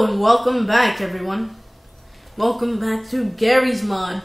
Hello and welcome back, everyone. Welcome back to Garry's Mod.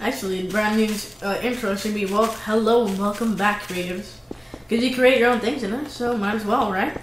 Actually, brand new uh, intro should be well. Hello and welcome back, creatives. Because you create your own things in it, so might as well, right?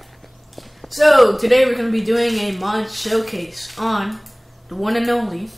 So today we're going to be doing a mod showcase on the one and only.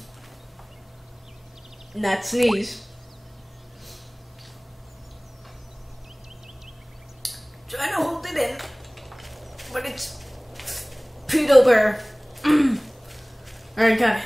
Not sneeze. Trying to hold it in, but it's Pedo Bear. Alright, got it.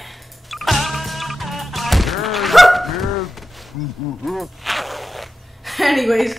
Anyways,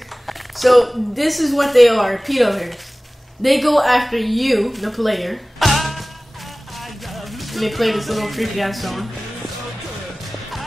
so this is what they are, pedo hairs. They go after you, the player. And they play this little creepy ass song.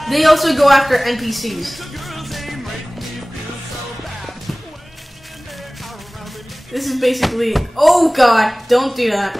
They also go after NPCs. This is basically. Oh god, don't do that.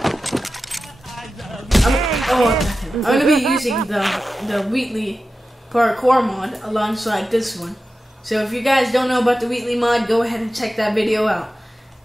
I'm, oh, I'm gonna be using the the Wheatley parkour mod alongside this one. So if you guys don't know about the Wheatley mod, go ahead and check that video out.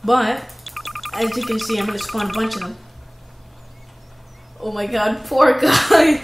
But as you can see, I'm gonna spawn a bunch of them. Oh my god, poor guy.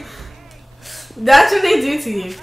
That's what they do to you.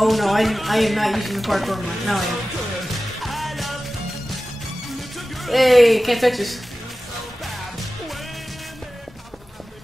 Oh no, I, I am not using the parkour mod. No, I am. Hey, can't touch this.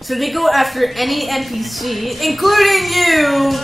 So they go after any NPC, including you,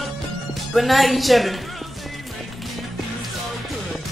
but not each other.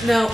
Now,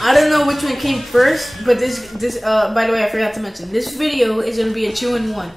I don't know which one came first, but this, this, uh, by the way, I forgot to mention, this video is gonna be a two-in-one.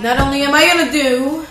Not only am I gonna do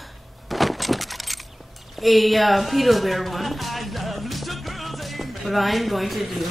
a uh, pedo bear one, but I am going to do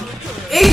a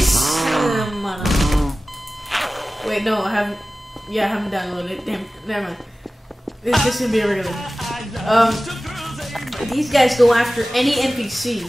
Wait, no, I haven't. Yeah, I haven't downloaded it. Damn, never mind. This, this gonna be a regular. Um, these guys go after any NPC,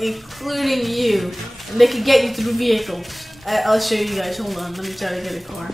including you, and they can get you through vehicles. I, I'll show you guys. Hold on, let me try to get a car.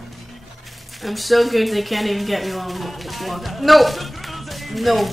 I'm so good they can't even get me while I'm walking. No, no,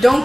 don't.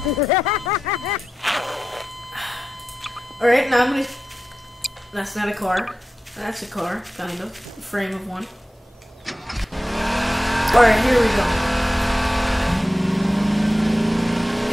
All right, now I'm gonna. That's not a car. That's a car, kind of. Frame of one. Alright, here we go.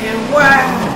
And wow!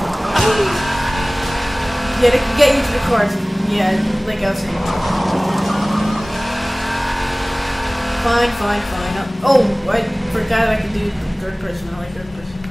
Yeah, they can get you to the cars. Yeah, like I was saying. Fine, fine, fine. Oh, I forgot I could do third person. I like third person.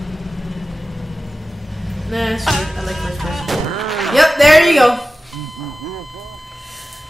Nah, sure. I like first person. Yep, there you go.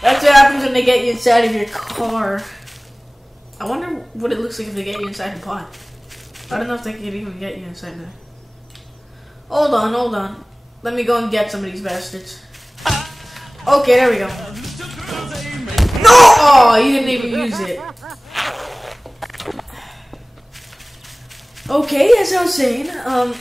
That's what happens when they get you inside of your car. I wonder what it looks like if they get you inside the pod. I don't know if they can even get you inside there. Hold on, hold on. Let me go and get some of these bastards. Okay, there we go. No! Oh, you didn't even use it. Okay, as I was saying, um,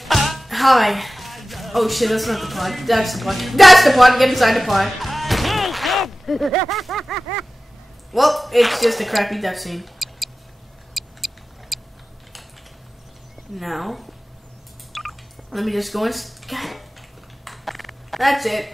hi. Oh shit, that's not the pod. That's the pod. That's the pod. Get inside the pod. well, it's just a crappy death scene. Now, let me just go and. God. That's it.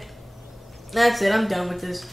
That's it. I'm done with this.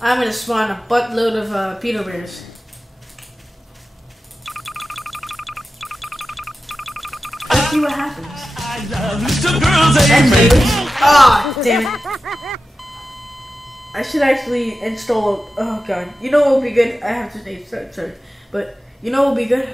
I'm gonna spawn a buttload of uh, pedo bears. Let's see what happens. Ah, oh, damn it. I should actually install. Oh god, you know what would be good? I have to say sorry, sorry, but you know what would be good?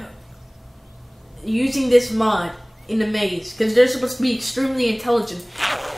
Using this mod in the maze because they're supposed to be extremely intelligent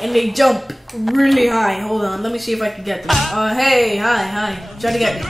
and they jump really high. Hold on, let me see if I can get them. Uh, hey, hi, hi, try to get me.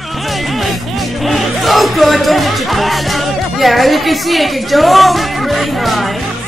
Oh god, don't get too close. Yeah, as you can see, they can jump really high.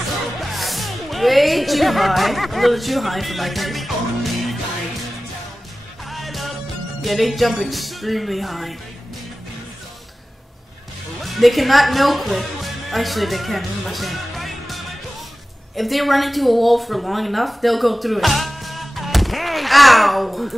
Way too high, a little too high for my taste. Yeah, they jump extremely high. They cannot no clip. Actually, they can. Am saying? If they run into a wall for long enough, they'll go through it. Ow!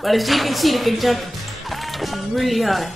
But as you can see, they can jump really high.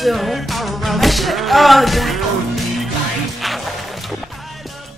So, I should. Oh,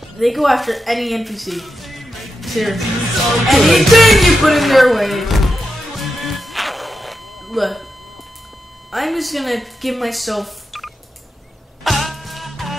God. They go after any NPC. Seriously. Anything you put in their way. Look. I'm just gonna give myself.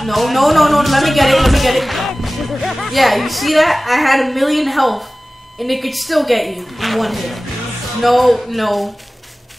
No, no, no, no. Let me get it. Let me get it. Yeah, you see that? I had a million health, and it could still get you in one hit. No, no.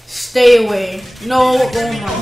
Stay away. No, oh my.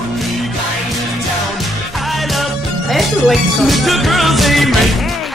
I actually like the song.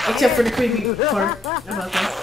Except for the creepy part about that.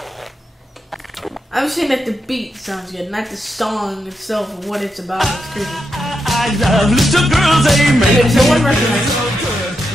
I was saying that the beat sounds good, not the song itself or what it's about. It's creepy. I love little girls, they make Okay, so recognize.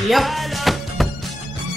Yep.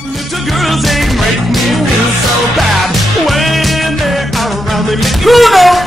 little girls, they make me feel so bad when they're around. They make me Bruno!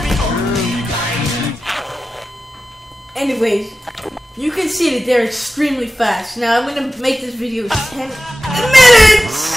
Anyways, you can see that they're extremely fast. Now I'm gonna make this video 10 minutes!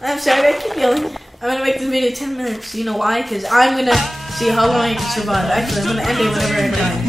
I'm sorry, I keep yelling. I'm gonna make this video 10 minutes. You know why? Because I'm gonna see how long I can survive. Actually, I'm gonna end it whenever I die.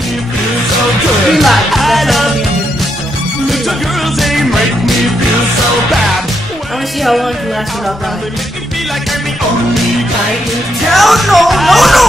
Three lives. That's how it. Bad. I'm gonna see how long I can last without dying. Down! No! No! No!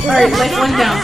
Alright, life one down.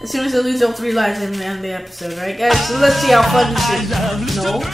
As soon as I lose all three lives, I'm gonna end the episode, right, guys? So let's see how fun this is. No.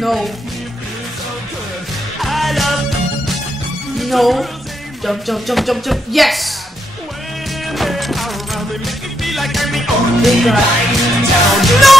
No. I No. Jump, jump, jump, jump, jump. Yes! when they're around. They make me feel like I'm the only Big guy. No! No!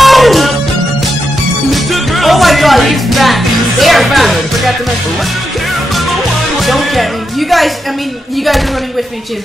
Little girls, Oh my god, he's back. They are back. Forgot to mention that. me care about the one. Don't get me. You guys, I mean, you guys are running with me too.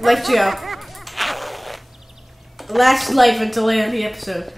Life you out. Last life until I end of the episode.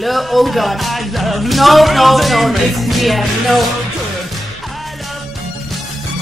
No, oh god. No, no, no, this is the end. No.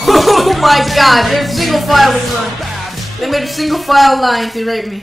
Oh my god, they're single file line. They made a single file line to rape me.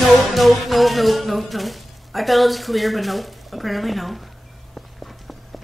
No, no, no, no, no, no. I thought it was clear, but no. Apparently no.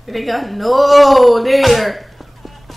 They got no there.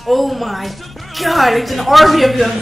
Oh my god, it's an army of them.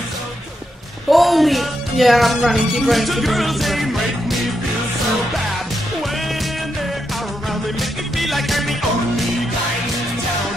Holy yeah, I'm running, keep running, keep running, keep running.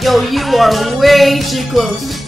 Yo, you are way too close.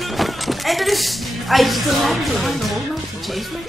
And this, I still have to find the whole enough to chase me.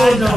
Oh no.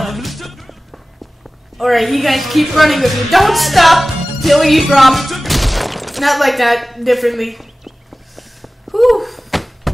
Alright, you guys keep running with me. Don't stop till you drop. Not like that, differently. Whew.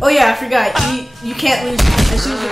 Oh yeah, I forgot. You you can't lose as soon as you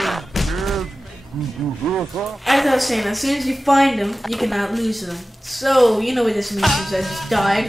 as I was saying, as soon as you find them, you cannot lose them. So, you know what this means since I just died.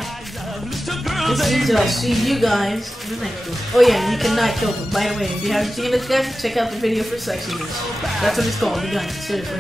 This means I'll see you guys in the next one. Oh yeah, you cannot kill them. By the way, if you haven't seen it guys, check out the video for sexiness. That's what it's called, the gun. Seriously.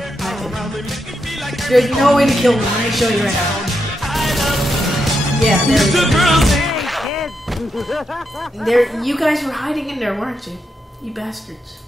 There's no way to kill them. Let me show you right now. Yeah, there we go. There, you guys were hiding in there, weren't you? You bastards.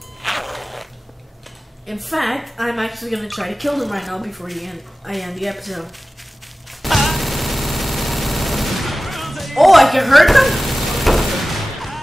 In fact, I'm actually gonna try to kill them right now before you end, I end the episode. Oh, I can hurt them?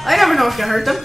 I never know if I can hurt them.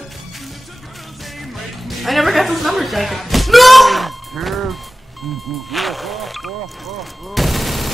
I never got those numbers I. No!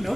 No.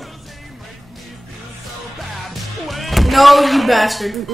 No, you bastard.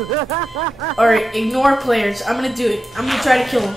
Alright, ignore players. I'm gonna do it. I'm gonna try to kill him.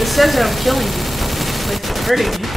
It says that I'm killing you. Like, hurting you.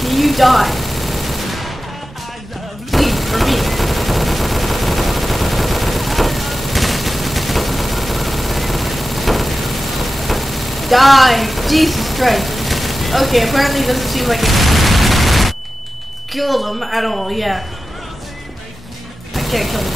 Can you die? Please, for me. Die! Jesus Christ. Okay, apparently it doesn't seem like it killed him at all, yeah. I can't kill him.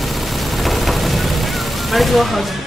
Might as well hug him.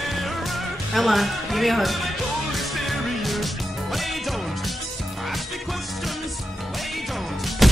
Come on, give me a hug.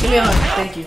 Give me a hug. Thank you.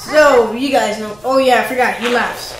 So, you guys know. Oh, yeah, I forgot. He laughs.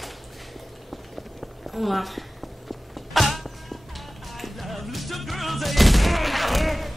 Hold on.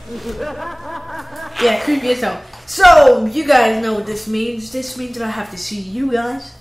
Yeah, creepy as hell. So, you guys know what this means. This means that I have to see you guys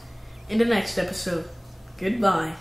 in the next episode. Goodbye.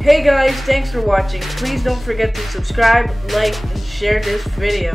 Hey guys, thanks for watching. Please don't forget to subscribe, like, and share this video.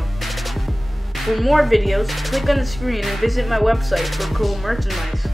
For more videos, click on the screen and visit my website for cool merchandise.